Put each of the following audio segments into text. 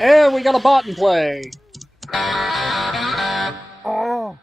And we got a bot in play! Oh.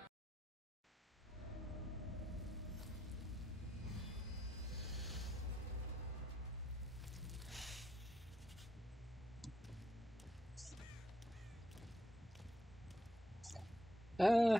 Uh...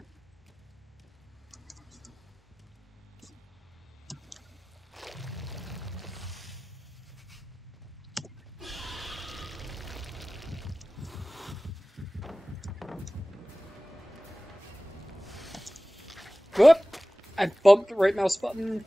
I bumped the right mouse button.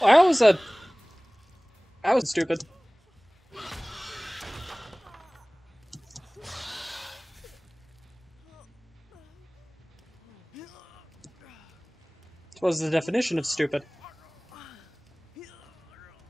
That was a... That was stupid. was the definition of stupid.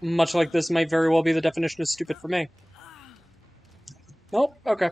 Much like this might very well be the definition of stupid for me. Nope, okay.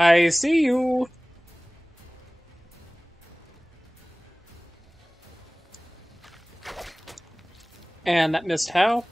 I see you. And that missed how?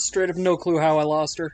Straight up no clue how I lost her.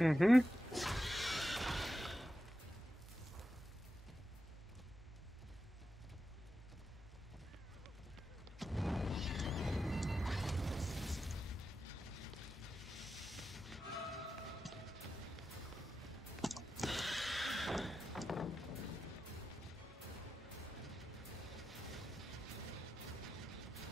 Mm-hmm.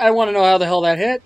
I want to know how the hell that hit.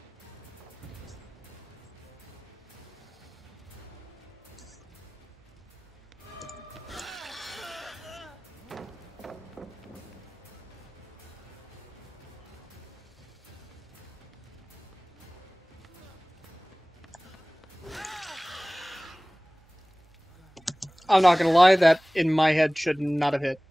I'm not gonna lie, that in my head should not have hit.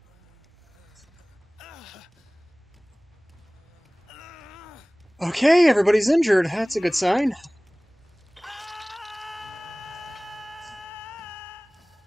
Okay, everybody's injured. That's a good sign.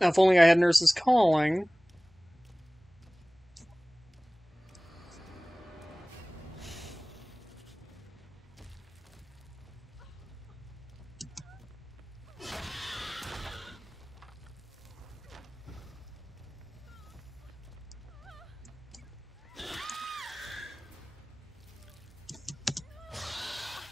Now, if only I had Nurse's Calling.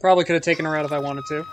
Probably could have taken her out if I wanted to.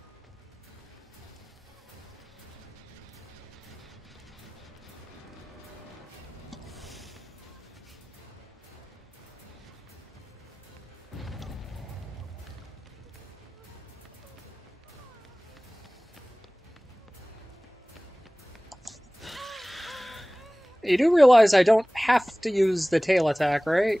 You do realize I don't have to use the tail attack, right?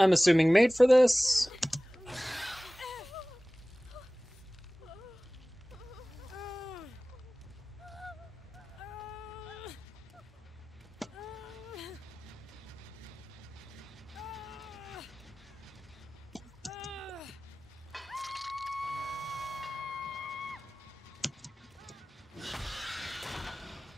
I'm assuming made for this.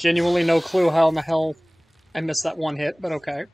Genuinely no clue how in the hell I missed that one hit, but okay.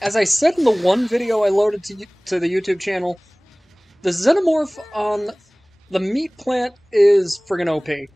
As I said in the one video I loaded to, to the YouTube channel, the xenomorph on the meat plant is friggin' OP.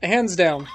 Hands down.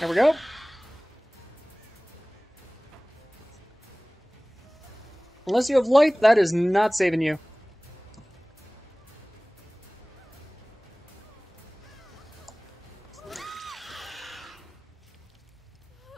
There we go. Unless you have light, that is not saving you.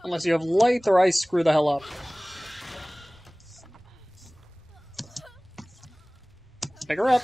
Unless you have light or I screw the hell up. Pick her up.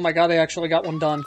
Oh my god, they actually got one done.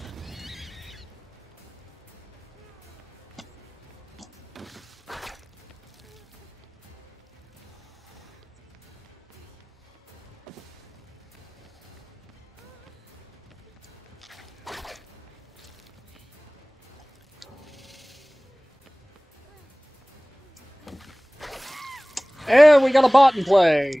And we got a bot in play!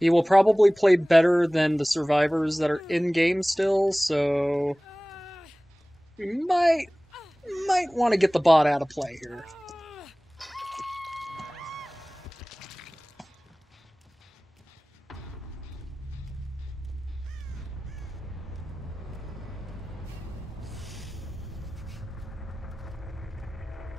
He will probably play better than the survivors that are in-game still, so... We might... might want to get the bot out of play here.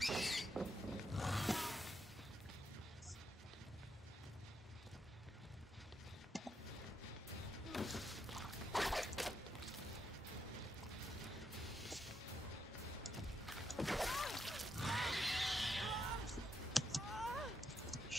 She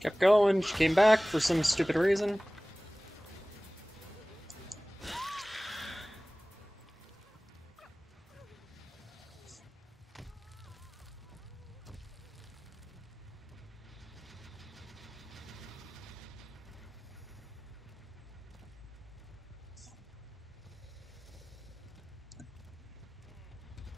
kept going, she came back for some stupid reason.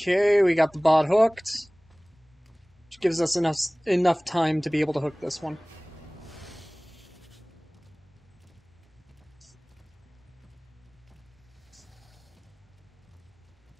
Okay, we got the bot hooked. Which gives us enough enough time to be able to hook this one.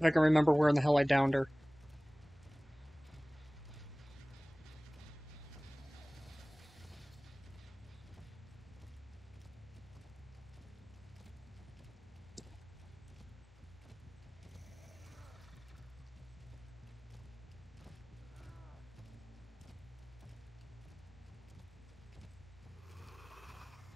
If I can remember where in the hell I downed her.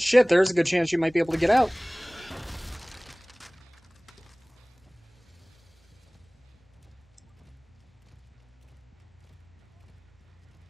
Shit, there's a good chance you might be able to get out.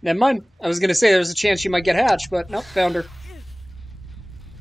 Never mind. I was gonna say there's a chance you might get hatched, but nope, found her.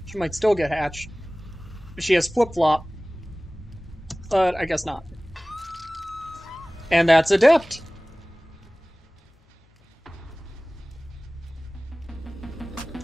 She might still get hatched. She has flip-flop. But I guess not. And that's Adept.